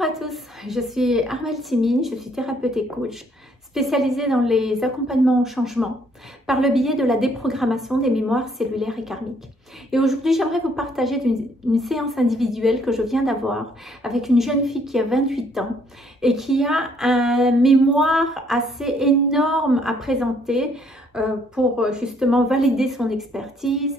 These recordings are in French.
Bonjour à tous, je suis Armelle Timine, je suis thérapeute et coach spécialisée dans les accompagnements au changement par le biais de la déprogrammation des mémoires cellulaires et karmiques. Et aujourd'hui, j'aimerais vous partager une, séance individuelle que je viens d'avoir avec une jeune fille qui a 28 ans et qui a un mémoire assez énorme à présenter euh, pour justement valider son expertise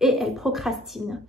et elle procrastine.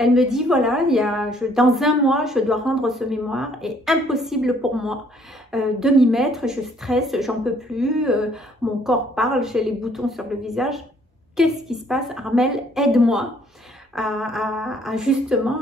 Elle me dit, voilà, il y a, je, dans un mois, je dois rendre ce mémoire et impossible pour moi euh, de m'y mettre. Je stresse, j'en peux plus, euh, mon corps parle, j'ai les boutons sur le visage. Qu'est-ce qui se passe? Armel, aide-moi à, justement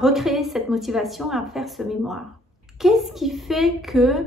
recréer cette motivation à faire ce mémoire. Qu'est-ce qui fait que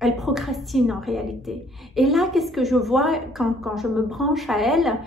elle procrastine en réalité? Et là, qu'est-ce que je vois quand, quand, je me branche à elle?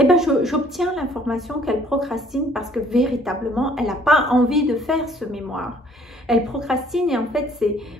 Eh ben, j'obtiens l'information qu'elle procrastine parce que véritablement, elle n'a pas envie de faire ce mémoire. Elle procrastine et en fait,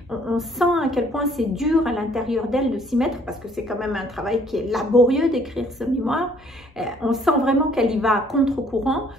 on, sent à quel point c'est dur à l'intérieur d'elle de s'y mettre parce que c'est quand même un travail qui est laborieux d'écrire ce mémoire. Euh, on sent vraiment qu'elle y va à contre-courant.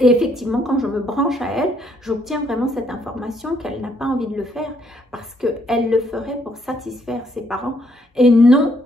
Et effectivement, quand je me branche à elle, j'obtiens vraiment cette information qu'elle n'a pas envie de le faire parce qu'elle le ferait pour satisfaire ses parents et non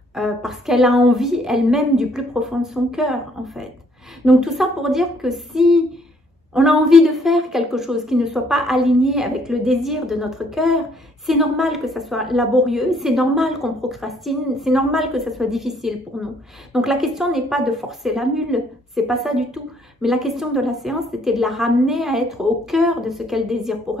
euh, parce qu'elle a envie elle-même du plus profond de son cœur, en fait. Donc tout ça pour dire que si on a envie de faire quelque chose qui ne soit pas aligné avec le désir de notre cœur, c'est normal que ça soit laborieux, c'est normal qu'on procrastine, c'est normal que ça soit difficile pour nous. Donc la question n'est pas de forcer la mule, c'est pas ça du tout. Mais la question de la séance, c'était de la ramener à être au cœur de ce qu'elle désire pour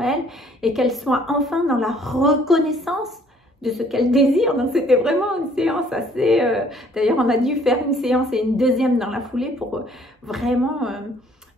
elle et qu'elle soit enfin dans la reconnaissance de ce qu'elle désire. Donc c'était vraiment une séance assez... Euh, d'ailleurs, on a dû faire une séance et une deuxième dans la foulée pour euh, vraiment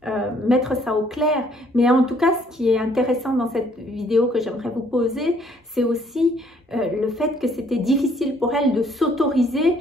euh, mettre ça au clair. Mais en tout cas, ce qui est intéressant dans cette vidéo que j'aimerais vous poser, c'est aussi le fait que c'était difficile pour elle de s'autoriser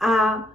à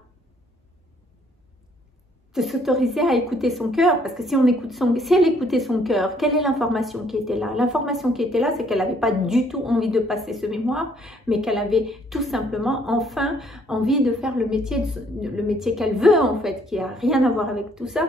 s'autoriser à écouter son cœur, parce que si on écoute son, si elle écoutait son cœur, quelle est l'information qui était là? L'information qui était là, c'est qu'elle n'avait pas du tout envie de passer ce mémoire, mais qu'elle avait tout simplement enfin envie de faire le métier, le métier qu'elle veut en fait, qui a rien à voir avec tout ça.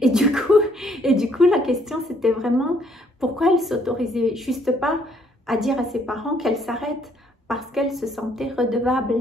Et du coup, et du coup, la question c'était vraiment pourquoi elle s'autorisait juste pas à dire à ses parents qu'elle s'arrête parce qu'elle se sentait redevable?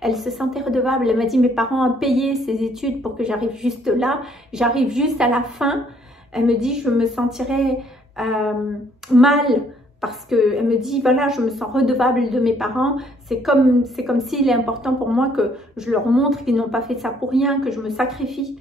Elle se sentait redevable. Elle m'a dit, mes parents ont payé ses études pour que j'arrive juste là. J'arrive juste à la fin. Elle me dit, je me sentirais euh, mal parce qu'elle me dit, voilà, je me sens redevable de mes parents. C'est comme, comme s'il est important pour moi que je leur montre qu'ils n'ont pas fait ça pour rien, que je me sacrifie.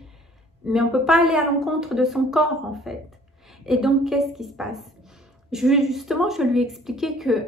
Mais on ne peut pas aller à l'encontre de son corps, en fait. Et donc, qu'est-ce qui se passe? Justement, je lui ai expliqué que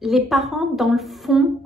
les parents, dans le fond,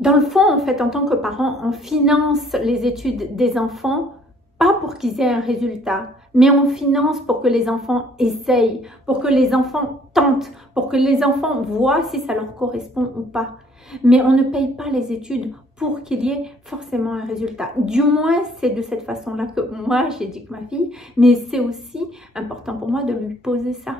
dans le fond, en fait, en tant que parent, on finance les études des enfants, pas pour qu'ils aient un résultat, mais on finance pour que les enfants essayent, pour que les enfants tentent, pour que les enfants voient si ça leur correspond ou pas. Mais on ne paye pas les études pour qu'il y ait forcément un résultat. Du moins, c'est de cette façon-là que moi, j'éduque ma fille, mais c'est aussi important pour moi de lui poser ça,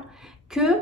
que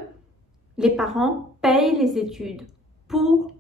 les parents payent les études pour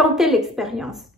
tenter l'expérience.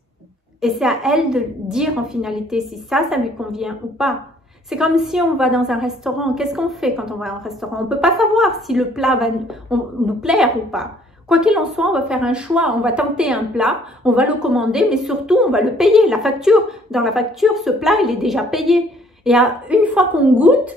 Et c'est à elle de dire en finalité si ça, ça lui convient ou pas. C'est comme si on va dans un restaurant. Qu'est-ce qu'on fait quand on va dans un restaurant? On ne peut pas savoir si le plat va nous plaire ou pas. Quoi qu'il en soit, on va faire un choix. On va tenter un plat, on va le commander, mais surtout, on va le payer. La facture, dans la facture, ce plat, il est déjà payé. Et à, une fois qu'on goûte,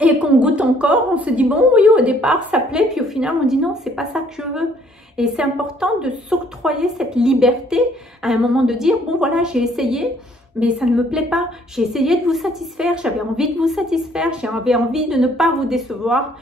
et qu'on goûte encore, on se dit, bon, oui, au départ, ça plaît, puis au final, on dit, non, c'est pas ça que je veux. Et c'est important de s'octroyer cette liberté à un moment de dire, bon, voilà, j'ai essayé, mais ça ne me plaît pas. J'ai essayé de vous satisfaire, j'avais envie de vous satisfaire, j'avais envie de ne pas vous décevoir.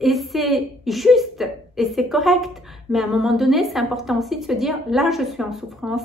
Et c'est juste et c'est correct. Mais à un moment donné, c'est important aussi de se dire, là, je suis en souffrance.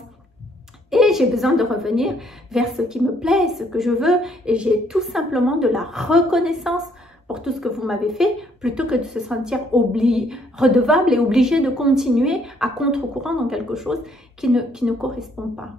Et j'ai besoin de revenir vers ce qui me plaît, ce que je veux. Et j'ai tout simplement de la reconnaissance pour tout ce que vous m'avez fait, plutôt que de se sentir redevable et obligé de continuer à contre-courant dans quelque chose qui ne, qui ne correspond pas.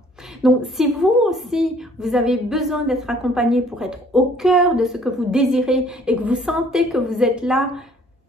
Donc, si vous aussi, vous avez besoin d'être accompagné pour être au cœur de ce que vous désirez et que vous sentez que vous êtes là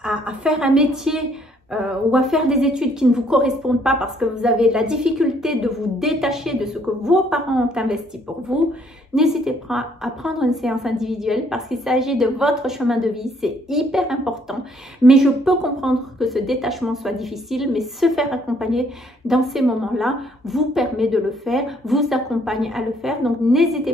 à faire un métier euh, ou à faire des études qui ne vous correspondent pas parce que vous avez la difficulté de vous détacher de ce que vos parents ont investi pour vous, n'hésitez pas à prendre une séance individuelle parce qu'il s'agit de votre chemin de vie, c'est hyper important. Mais je peux comprendre que ce détachement soit difficile, mais se faire accompagner dans ces moments-là vous permet de le faire, vous accompagne à le faire. Donc n'hésitez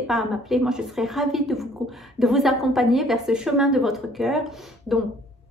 pas à m'appeler, moi je serai ravie de vous, de vous accompagner vers ce chemin de votre cœur. Donc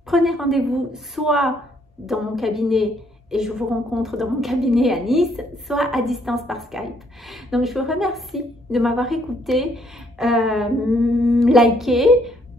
prenez rendez-vous soit dans mon cabinet et je vous rencontre dans mon cabinet à Nice, soit à distance par Skype. Donc je vous remercie de m'avoir écouté, euh, likez,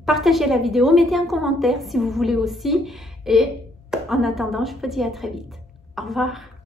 partagez la vidéo, mettez un commentaire si vous voulez aussi. Et en attendant, je vous dis à très vite. Au revoir.